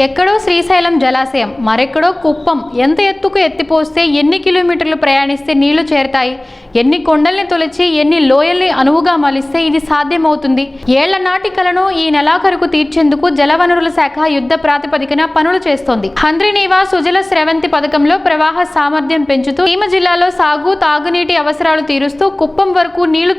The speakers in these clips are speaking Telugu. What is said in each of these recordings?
ఎక్కడో శ్రీశైలం జలాశయం మరెక్కడో కుప్పం. ఎంత ఎత్తుకు ఎత్తిపోస్తే ఎన్ని కిలోమీటర్లు ప్రయాణిస్తే నీళ్ళు చేరతాయి? ఎన్ని కొండల్ని తొలిచి ఎన్ని లోయల్ని అనువుగా మలిస్తే ఇది సాధ్యమవుతుంది? ఏళ్ళ నాటి కలను ఈ నెలాఖరుకు తీర్చేందుకు జలవనరుల శాఖ యుద్ధ ప్రాతిపదికన పనులు చేస్తోంది. హంద్రినీవా సుజల స్రవంతి పథకంలో ప్రవాహ సామర్థ్యం పెంచుతూ సీమ జిల్లాలో సాగు తాగునీటి అవసరాలు తీరుస్తూ కుప్పం వరకు నీళ్ళు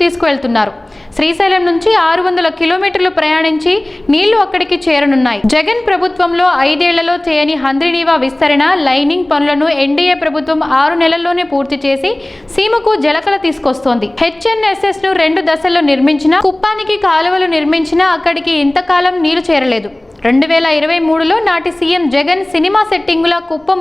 తీసుకువెళ్తున్నారు. శ్రీశైలం నుంచి ఆరు వందల కిలోమీటర్లు ప్రయాణించి నీళ్ళు అక్కడికి చేరనున్నాయి. జగన్ ప్రభుత్వంలో ఐదేళ్ళలో చేయని హంద్రినీవా విస్తరణ లైనింగ్ పనులను ఎన్డీఏ ప్రభుత్వం ఆరు నెలల్లోనే పూర్తి చేసి సీమకు జలకల తీసుకొస్తోంది. హెచ్ఎన్ఎస్ఎస్ను రెండు దశల్లో నిర్మించిన కుప్పానికి కాలువలు నిర్మించినా అక్కడికి ఇంతకాలం నీరు చేరలేదు. రెండు వేల ఇరవై మూడులో నాటి సీఎం జగన్ సినిమా సెట్టింగుల కుప్పం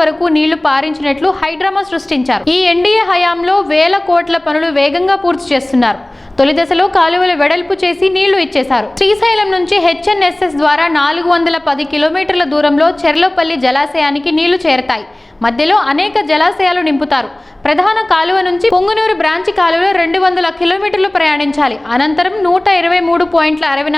వరకు నీళ్ళు పారించినట్లు హైడ్రామా సృష్టించారు. ఈ ఎన్డీఏ హయాంలో వేల కోట్ల పనులు వేగంగా పూర్తి చేస్తున్నారు. తొలి దశలో కాలువలు వెడల్పు చేసి నీళ్ళు ఇచ్చేశారు. శ్రీశైలం నుంచి హెచ్ఎన్ఎస్ఎస్ ద్వారా నాలుగు వందల పది కిలోమీటర్ల దూరంలో చెర్లోపల్లి జలాశయానికి నీళ్ళు చేరతాయి. మధ్యలో అనేక జలాశయాలు నింపుతారు. ప్రధాన కాలువ నుంచి పొంగునూరు బ్రాంచ్ కాలువలో రెండు వందల కిలోమీటర్లు ప్రయాణించాలి. అనంతరం నూట ఇరవై మూడు పాయింట్ల అరవై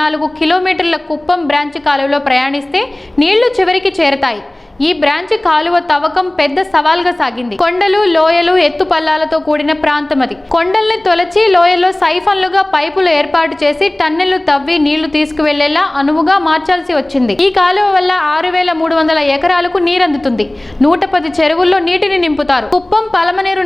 నాలుగు కిలోమీటర్ల కుప్పం బ్రాంచ్ కాలువలో ప్రయాణిస్తే నీళ్ళు చివరికి చేరతాయి. ఈ బ్రాంచి కాలువ తవ్వకం పెద్ద సవాల్గా సాగింది. కొండలు లోయలు ఎత్తుపల్లాలతో కూడిన ప్రాంతం అది. కొండల్ని తొలచి లోయల్లో సైఫన్లుగా పైపులు ఏర్పాటు చేసి టన్నెళ్ళు తవ్వి నీళ్ళు తీసుకువెళ్ళేలా అనువుగా మార్చాల్సి వచ్చింది. ఈ కాలువ వల్ల ఆరు వేల మూడు వందల ఎకరాలకు నీరందుతుంది. నూట పది చెరువుల్లో నీటిని నింపుతారు. కుప్పం పలమనేరు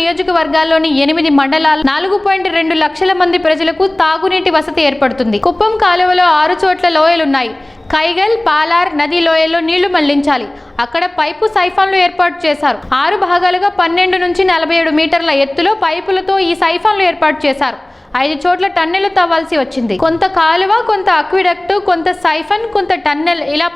నియోజకవర్గాల్లోని ఎనిమిది మండలాలు నాలుగు పాయింట్ రెండు లక్షల మంది ప్రజలకు తాగునీటి వసతి ఏర్పడుతుంది. కుప్పం కాలువలో ఆరు చోట్ల లోయలున్నాయి. కైగల్ పాలార్ నది లోయల్లో నీళ్ళు మళ్ళించాలి. అక్కడ పైపు సైఫాన్లు ఏర్పాటు చేశారు. ఆరు భాగాలుగా పన్నెండు నుంచి నలభై ఏడు మీటర్ల ఎత్తులో పైపులతో ఈ సైఫాన్లు ఏర్పాటు చేశారు. ఐదు చోట్ల టన్నెలు తవ్వాల్సి వచ్చింది. కొంత కాలువ కొంత అక్విడక్ట్ కొంత సైఫన్ కొంత టన్నెల్ ఇలా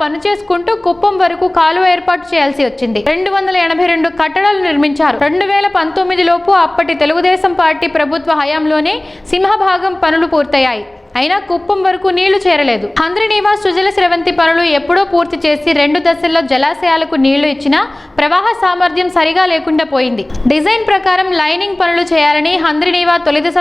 పనిచేసుకుంటూ కుప్పం వరకు కాలువ ఏర్పాటు చేయాల్సి వచ్చింది. రెండు వందల ఎనభై రెండు కట్టడాలు నిర్మించారు. రెండు వేల పంతొమ్మిది లోపు అప్పటి తెలుగుదేశం పార్టీ ప్రభుత్వ హయాంలోనే సింహభాగం పనులు పూర్తయ్యాయి. అయినా కుప్పం వరకు నీళ్ళు చేరలేదు. హంద్రినీవా సుజల స్రవంతి పనులు ఎప్పుడో పూర్తి చేసి రెండు దశల్లో జలాశయాలకు నీళ్ళు ఇచ్చినా ప్రవాహ సామర్థ్యం సరిగా లేకుండా పోయింది. డిజైన్ ప్రకారం లైనింగ్ పనులు చేయాలని హంద్రినీవా తొలిదశ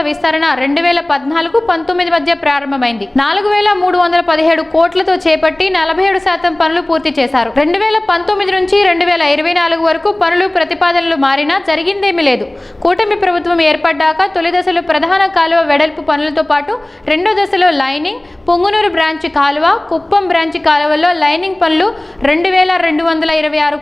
విస్తరణ రెండు వేల పద్నాలుగు పంతొమ్మిది మధ్య ప్రారంభమైంది. నాలుగు వేల మూడు వందల పదిహేడు కోట్లతో చేపట్టి నలభై ఏడు శాతం పనులు పూర్తి చేశారు. రెండు వేల పంతొమ్మిది నుంచి రెండు వేల ఇరవై నాలుగు వరకు పనులు ప్రతిపాదనలు మారినా జరిగిందేమీ లేదు. కూటమి ప్రభుత్వం ఏర్పడ్డాక తొలి దశలో ప్రధాన కాలువ వెడల్పు పనులతో పాటు రెండో దశలో లైనింగ్ పొంగునూరు బ్రాంచ్ కాలువ కుప్పం బ్రాంచ్ కాలువలో లైనింగ్ పనులు రెండు వేల రెండు వందల ఇరవై ఆరు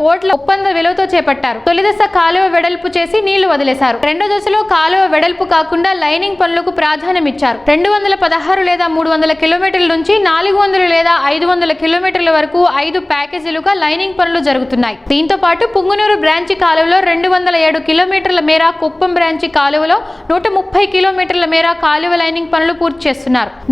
కోట్ల ఒప్పంద విలువతో చేపట్టారు. తొలి దశ కాలువ వెడల్పు చేసి నీళ్ళు వదిలేశారు. రెండో దశలో కాలువ వెడల్పు కాకుండా లైనింగ్ పనులకు ప్రాధాన్యం ఇచ్చారు. రెండు వందల పదహారు లేదా మూడు వందల కిలోమీటర్ల నుంచి నాలుగు వందలు లేదా ఐదు వందల కిలోమీటర్ల వరకు ఐదు ప్యాకేజీలుగా లైనింగ్ పనులు జరుగుతున్నాయి. దీంతో పాటు పుంగునూరు బ్రాంచ్ కాలువలో రెండు వందల ఏడు కిలోమీటర్ల మేర కుప్పం బ్రాంచి కాలువలో నూట ముప్పై కిలోమీటర్ల మేర కాలువ లైనింగ్ పనులు పూర్తి చేస్తున్నారు. చేస్తున్నారు.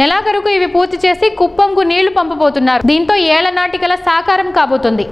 నెలాఖరుకు ఇవి పూర్తి చేసి కుప్పంకు నీళ్ళు పంపబోతున్నారు. దీంతో ఏళ్ళ నాటికల సాకారం కాబోతుంది.